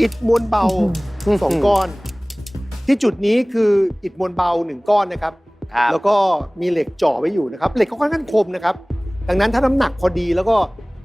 อิฐมวลเบาสองก้อน ที่จุดนี้คืออิฐมวลเบาหนึ่งก้อนนะครับ ครับแล้วก็มีเหล็กจ่อไว้อยู่นะครับ เหล็กเขาค่อนข้างคมนะครับ ดังนั้นถ้าน้ำหนักพอดีแล้วก็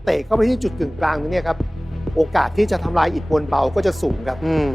เตะเข้าไปที่จุดกึ่งกลางตรงเนี้ยครับ โอกาสที่จะทำลายอิฐมวลเบาก็จะสูงครับ อืม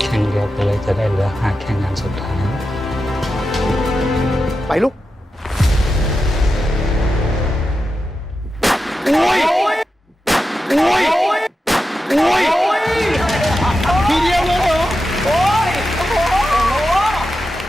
แข่งเดียวไปเลยจะได้เหลือห้าแข่งงานสุดท้าย ไปลูก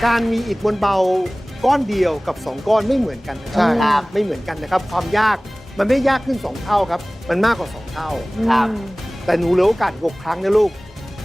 การมีอิฐมวลเบาก้อนเดียวกับ 2 ก้อนไม่เหมือนกันนะคใช่รัไม่เหมือนกันนะครับ ความยากมันไม่ยากขึ้น 2 เท่าครับ มันมากกว่า 2 เท่า ครับ แต่หนูเหลือโอกาสอีกหกครั้งนะลูก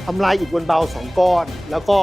ทำลายอิฐมวลเบา2ก้อน แล้วก็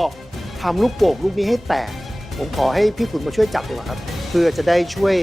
ทำลูกโป่งลูกนี้ให้แตก ผมขอให้พี่ขุนมาช่วยจับดีกว่าครับ เพื่อจะได้ช่วย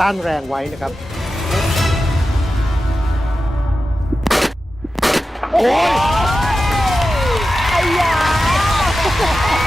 ต้านแรงไว้นะครับแล้วตา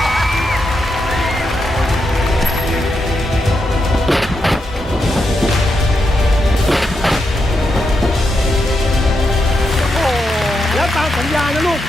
สัญญานะลูก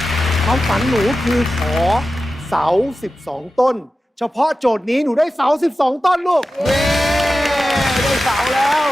ความฝันหนูคือขอเสา 12 ต้น เฉพาะโจทย์นี้หนูได้เสา 12 ต้นลูกได้เสาแล้ว